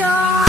door.